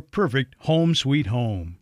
perfect home sweet home.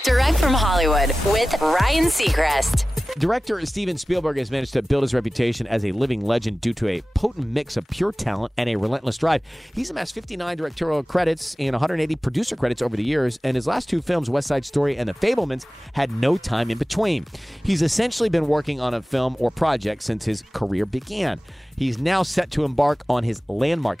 Direct from Hollywood with Ryan Seacrest. Director Steven Spielberg has managed to build his reputation as a living legend due to a potent mix of pure talent and a relentless drive. He's amassed 59 directorial credits and 180 producer credits over the years, and his last two films, West Side Story and The Fabelmans, had no time in between. He's essentially been working on a film or project since his career began. He's now set to embark on his landmark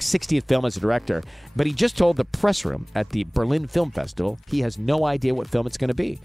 60th film as a director, but he just told the press room at the Berlin Film Festival he has no idea what film it's going to be.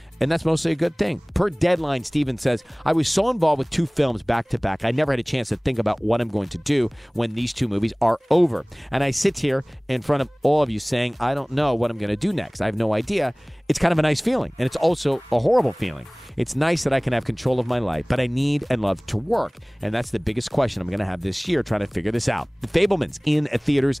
And that's mostly a good thing. Per deadline, Steven says, I was so involved with two films back to back, I never had a chance to think about what I'm going to do when these two movies are over. And I sit here in front of all of you saying, I don't know what I'm going to do next. I have no idea. It's kind of a nice feeling, and it's also a horrible feeling. It's nice that I can have control of my life, but I need and love to work. And that's the biggest question I'm going to have this year trying to figure this out. The Fabelmans in theaters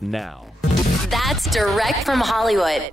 now. That's direct from Hollywood.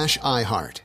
slash iHeart.